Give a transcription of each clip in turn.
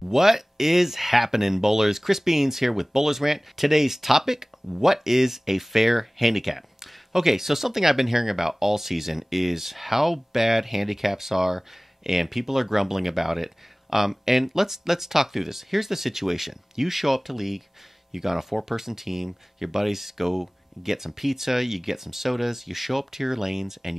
What is happening, bowlers? Chris Beans here with Bowlers Rant. Today's topic What is a fair handicap? Okay, so something I've been hearing about all season is how bad handicaps are, and people are grumbling about it. Um, and let's let's talk through this. Here's the situation: you show up to league, you got a four-person team, your buddies go get some pizza, you get some sodas, you show up to your lanes, and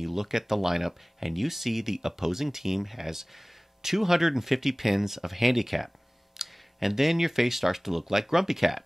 you look at the lineup, and you see the opposing team has 250 pins of handicap. And then your face starts to look like Grumpy Cat.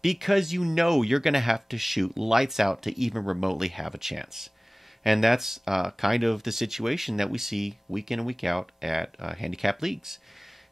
Because you know you're going to have to shoot lights out to even remotely have a chance. And that's uh, kind of the situation that we see week in and week out at uh, handicap leagues.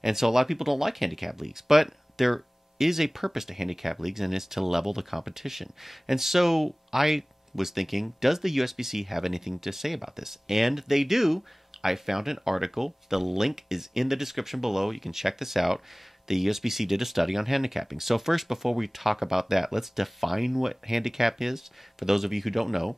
And so a lot of people don't like handicap leagues, but there is a purpose to handicap leagues, and it's to level the competition. And so I was thinking, does the USBC have anything to say about this? And they do. I found an article. The link is in the description below. You can check this out. The USBC did a study on handicapping. So, first, before we talk about that, let's define what handicap is for those of you who don't know.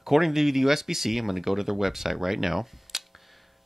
According to the USBC, I'm going to go to their website right now.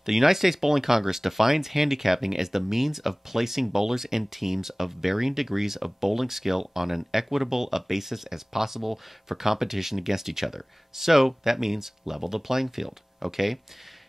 The United States Bowling Congress defines handicapping as the means of placing bowlers and teams of varying degrees of bowling skill on an equitable a basis as possible for competition against each other. So that means level the playing field. Okay,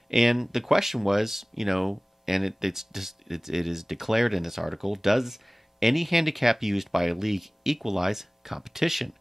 and the question was, you know, and it, it's just it, it is declared in this article: Does any handicap used by a league equalize competition?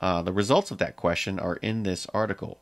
Uh, the results of that question are in this article.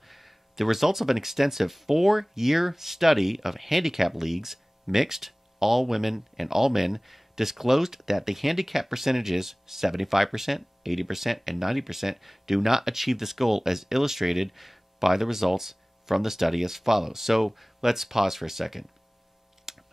The results of an extensive four year study of handicap leagues, mixed, all women, and all men, disclosed that the handicap percentages 75%, 80%, and 90% do not achieve this goal as illustrated by the results from the study as follows. So let's pause for a second.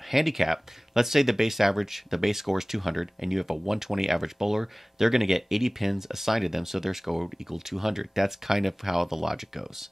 Handicap, let's say the base average, the base score is 200, and you have a 120 average bowler, they're going to get 80 pins assigned to them, so their score would equal 200. That's kind of how the logic goes.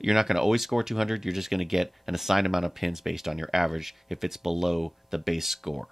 You're not going to always score 200. You're just going to get an assigned amount of pins based on your average if it's below the base score.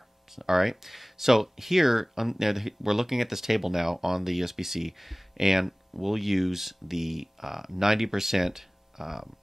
All right. So here on, we're looking at this table now on the USBC, and we'll use the uh, 90% um,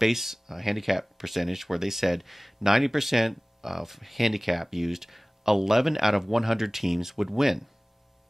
base uh, handicap percentage, where they said 90% of handicap used, 11 out of 100 teams would win.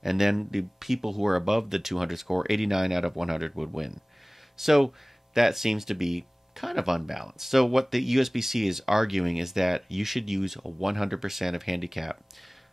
And then the people who are above the 200 score, 89 out of 100 would win. So that seems to be kind of unbalanced. So what the USBC is arguing is that you should use 100% of handicap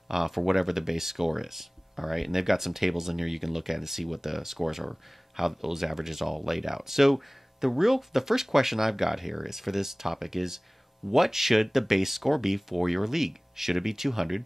uh, for whatever the base score is. All right, and they've got some tables in here you can look at and see what the scores are, how those averages all laid out. So the real, the first question I've got here is for this topic is, what should the base score be for your league? Should it be 200?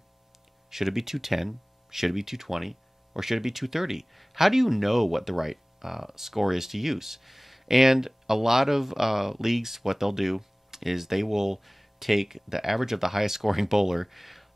Should it be 210? Should it be 220? Or should it be 230? How do you know what the right uh, score is to use? And a lot of uh, leagues, what they'll do is they will take the average of the highest scoring bowler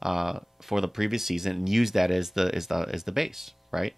uh, for the previous season and use that as the as the as the base, right?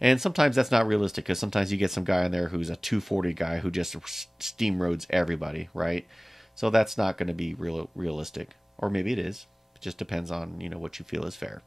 And sometimes that's not realistic because sometimes you get some guy in there who's a 240 guy who just steamroads everybody, right? So that's not going to be real realistic, or maybe it is. It just depends on you know what you feel is fair.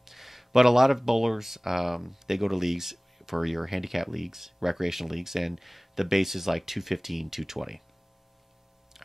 But a lot of bowlers, um, they go to leagues for your handicap leagues, recreational leagues, and the base is like 215, 220.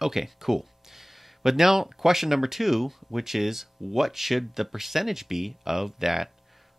Okay, cool. But now, question number two, which is what should the percentage be of that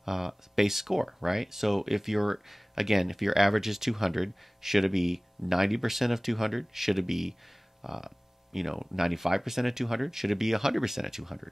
uh, base score, right? So if you're, again, if your average is 200, should it be 90% of 200? Should it be, uh, you know, 95% of 200? Should it be 100% of 200?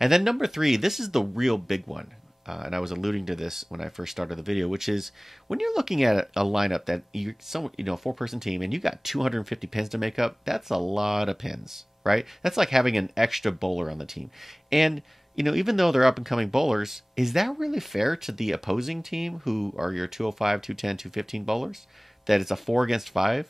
And then number three, this is the real big one uh, and I was alluding to this when I first started the video, which is when you're looking at a, a lineup that you some you know a four person team and you got 250 pins to make up, that's a lot of pins, right? That's like having an extra bowler on the team, and you know even though they're up and coming bowlers, is that really fair to the opposing team who are your 205, 210, 215 bowlers? That it's a four against five,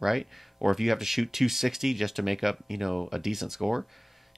right? Or if you have to shoot 260 just to make up you know a decent score,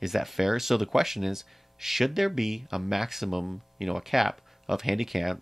is that fair? So the question is should there be a maximum, you know, a cap of handicap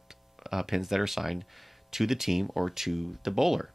uh, pins that are assigned to the team or to the bowler,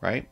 right?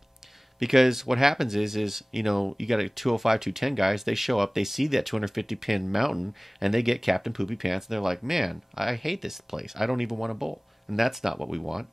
Because what happens is, is you know, you got a 205, 210 guys. They show up, they see that 250 pin mountain, and they get Captain Poopy Pants, and they're like, "Man, I hate this place. I don't even want to bowl." And that's not what we want.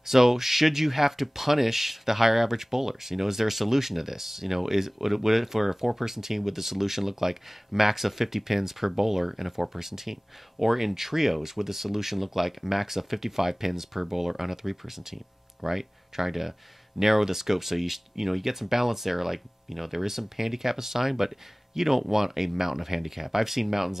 So, should you have to punish the higher average bowlers? You know, is there a solution to this? You know, is would it, would it for a four person team would the solution look like max of 50 pins per bowler in a four person team? Or in trios, would the solution look like max of 55 pins per bowler on a three person team? Right? Trying to narrow the scope so you you know you get some balance there. Like you know there is some handicap assigned, but you don't want a mountain of handicap. I've seen mountains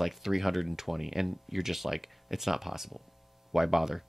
like 320, and you're just like it's not possible. Why bother?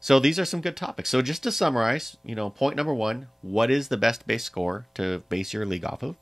So these are some good topics. So just to summarize, you know, point number one, what is the best base score to base your league off of?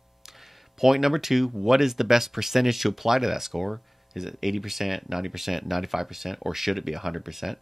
Point number two, what is the best percentage to apply to that score? Is it 80%, 90%, 95%, or should it be 100%?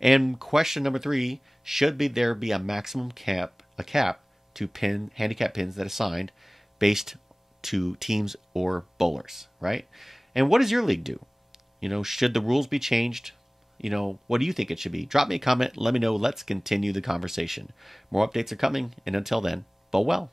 And question number three, should be there be a maximum cap, a cap to pin handicap pins that assigned based to teams or bowlers, right? And what does your league do? You know, should the rules be changed? you know, what do you think it should be? Drop me a comment. Let me know. Let's continue the conversation. More updates are coming. And until then, bowl well.